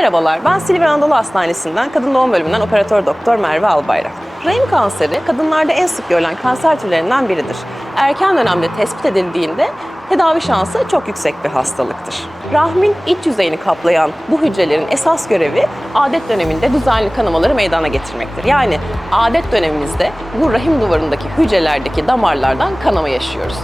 Merhabalar, ben Silivri Anadolu Hastanesi'nden Kadın Doğum Bölümünden operatör doktor Merve Albayrak. Rahim kanseri kadınlarda en sık görülen kanser türlerinden biridir. Erken dönemde tespit edildiğinde tedavi şansı çok yüksek bir hastalıktır. Rahmin iç yüzeyini kaplayan bu hücrelerin esas görevi adet döneminde düzenli kanamaları meydana getirmektir. Yani adet dönemimizde bu rahim duvarındaki hücrelerdeki damarlardan kanama yaşıyoruz.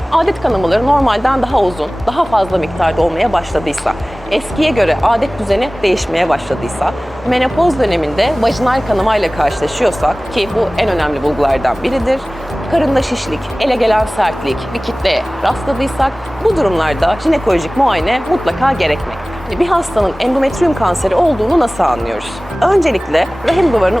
Adet kanamaları normalden daha uzun, daha fazla miktarda olmaya başladıysa, eskiye göre adet düzeni değişmeye başladıysa, menopoz döneminde vajinal kanamayla karşılaşıyorsak ki bu en önemli bulgulardan biridir, karında şişlik, ele gelen sertlik, bir kitleye rastladıysak bu durumlarda jinekolojik muayene mutlaka gerekmektedir. Bir hastanın endometrium kanseri olduğunu nasıl anlıyoruz? Öncelikle rahim duvarını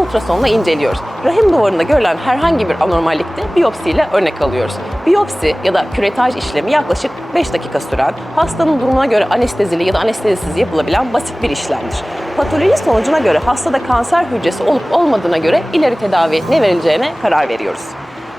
ultrasonla inceliyoruz. Rahim duvarında görülen herhangi bir anormallikte biyopsiyle örnek alıyoruz. Biyopsi ya da küretaj işlemi yaklaşık 5 dakika süren, hastanın durumuna göre anestezili ya da anestezisiz yapılabilen basit bir işlemdir. Patoloji sonucuna göre hastada kanser hücresi olup olmadığına göre ileri tedavi ne verileceğine karar veriyoruz.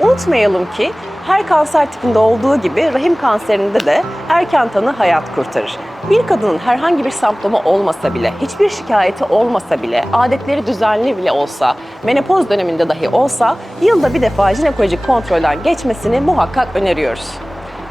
Unutmayalım ki her kanser tipinde olduğu gibi rahim kanserinde de erken tanı hayat kurtarır. Bir kadının herhangi bir semptomu olmasa bile, hiçbir şikayeti olmasa bile, adetleri düzenli bile olsa, menopoz döneminde dahi olsa yılda bir defa jinekolojik kontrolden geçmesini muhakkak öneriyoruz.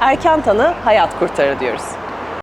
Erken tanı hayat kurtarır diyoruz.